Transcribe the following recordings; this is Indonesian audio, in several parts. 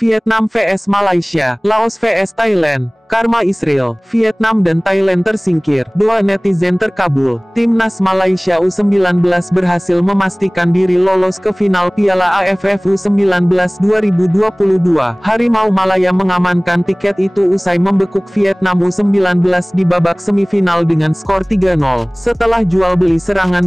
Vietnam vs Malaysia, Laos vs Thailand, Karma Israel, Vietnam dan Thailand tersingkir. Dua netizen terkabul. Timnas Malaysia U19 berhasil memastikan diri lolos ke final Piala AFF U19 2022. Harimau Malaya mengamankan tiket itu usai membekuk Vietnam U19 di babak semifinal dengan skor 3-0. Setelah jual beli serangan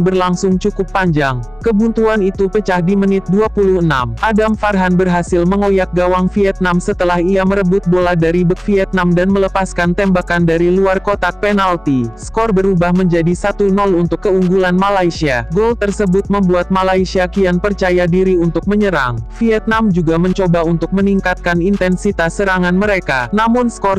berlangsung cukup panjang, kebuntuan itu pecah di menit 26. Adam Farhan berhasil mengoyak gawang Vietnam setelah ia merebut bola dari bek Vietnam dan melepaskan tembakan dari luar kotak penalti. Skor berubah menjadi 1-0 untuk keunggulan Malaysia. Gol tersebut membuat Malaysia kian percaya diri untuk menyerang. Vietnam juga mencoba untuk meningkatkan intensitas serangan mereka. Namun skor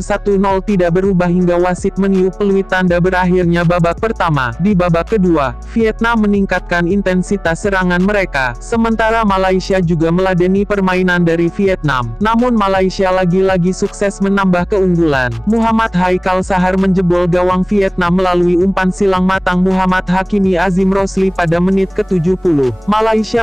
1-0 tidak berubah hingga wasit meniup peluit tanda berakhirnya babak pertama. Di babak kedua, Vietnam meningkatkan intensitas serangan mereka. Sementara Malaysia juga meladeni permainan dari Vietnam. Namun Malaysia lagi-lagi sukses menambah keunggulan. Muhammad Haikal Sahar menjebol gawang Vietnam melalui umpan silang matang Muhammad Hakimi Azim Rosli pada menit ke-70. Malaysia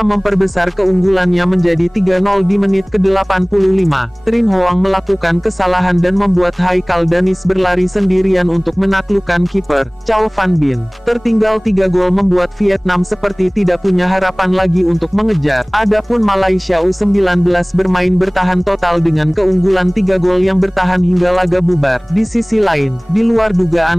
memperbesar keunggulannya menjadi 3-0 di menit ke-85. Trin Hoang melakukan kesalahan dan membuat Haikal Danis berlari sendirian untuk menaklukkan kiper, Chow Van Bin. Tertinggal 3 gol membuat Vietnam seperti tidak punya harapan lagi untuk mengejar. Adapun Malaysia U19 bermain bertahan total dengan keunggulan 3 gol yang bertahan hingga laga bubar. Di sisi lain, di luar dugaan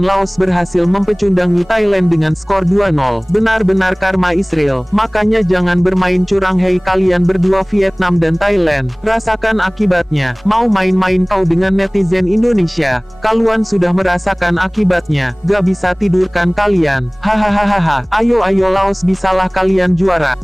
Laos berhasil mempecundangi Thailand dengan skor 2-0. Benar-benar karma Israel, makanya jangan bermain curang hei kalian berdua Vietnam dan Thailand. Rasakan akibatnya. Mau main-main kau dengan netizen Indonesia, kaluan sudah merasakan akibatnya. Gak bisa tidurkan kalian. Hahaha. Ayo ayo Laos bisalah kalian juara.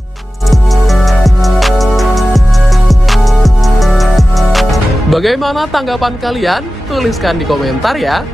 Bagaimana tanggapan kalian? Tuliskan di komentar ya.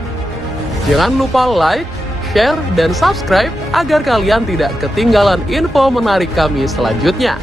Jangan lupa like, share, dan subscribe agar kalian tidak ketinggalan info menarik kami selanjutnya.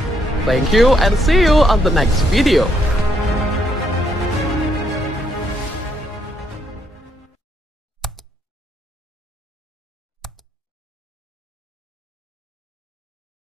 Thank you and see you on the next video.